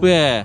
왜?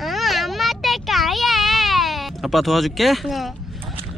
응, 엄마한테 가야 해. 아빠 도와줄게. 네.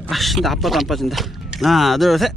아씨, 나 아빠도 안 빠진다. 하나, 둘, 셋.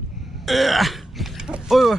으아. 어휴,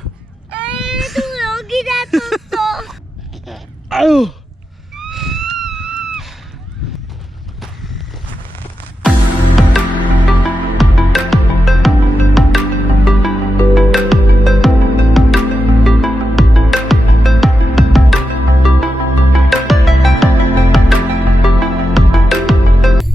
또 여기다 뒀어. 아유.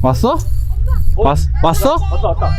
왔어? 왔, 왔어? 왔다 왔다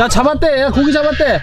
야 잡았대. 야 고기 잡았대. 야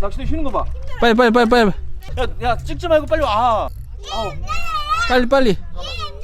낚시대 쉬는 거봐. 빨리 빨리 빨리 빨리. 야, 야 찍지 말고 빨리 와. 아우. 빨리 빨리.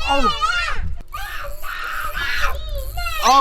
아우.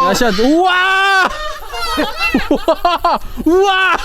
야시야 우와! 우와! 우와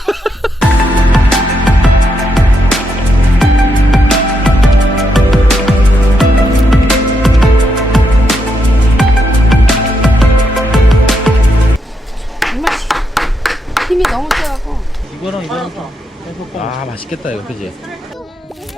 아 맛있겠다 이거 그지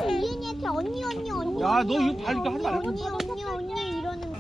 이은이한테 언니 언니 언니. 야, 너 이거 발 이거 하지 말고. 언니 언니 언니 이러는 거.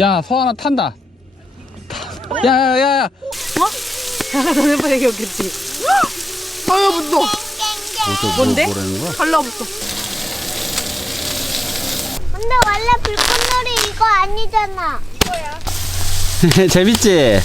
야 서 하나 탄다 야야야 너네번 얘기했겠지 아유 무서워 뭔데? 뭐라는 거야? 달라붙어 근데 원래 불꽃놀이 이거 아니잖아. 재밌지?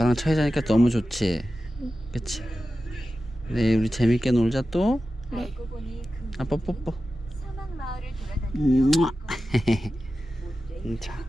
아빠랑 차이 자니까 너무 좋지? 그치? 네 우리 재밌게 놀자 또? 네. 아빠 뽀뽀 우와. 음, 자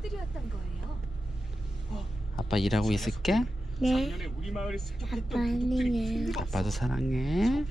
아빠 일하고 있을게 네. 아빠 언니는. 아빠도 사랑해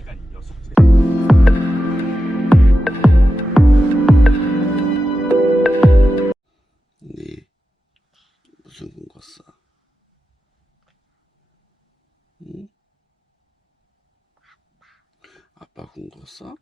꿈 꿨어?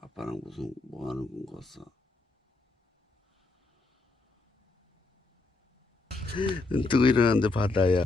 아빠랑 무슨 뭐 하는 꿈 꿨어? 눈 뜨고 일어났는데 바다야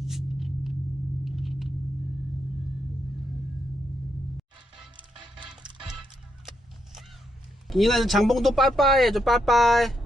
이나 장봉도 빠빠이 해줘 빠빠이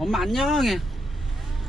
엄마 안녕해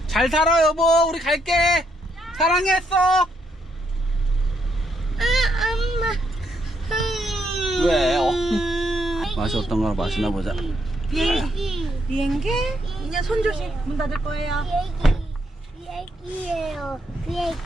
잘 살아 여보 우리 갈게 사랑했어 아, 엄마. 음. 왜? 어? 맛이 어떤가 마시나 보자 비행기. 비행기? 이제 손 조심 문 닫을 거예요 비행기. 비행기예요. 비행기.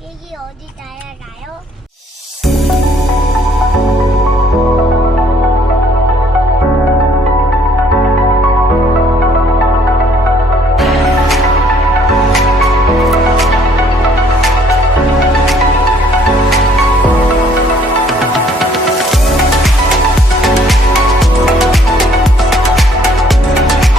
비행기 어디 날아가요?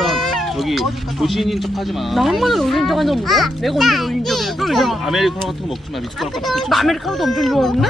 누나 저기 도시인인 척 하지 마 나 한 번은 올린 적 한적 없는데? 내가 언제 올린 적이 있어? 아메리카노 같은 거 먹지 마 미숫가루 같은 거나 아메리카노도 엄청 좋아하는데?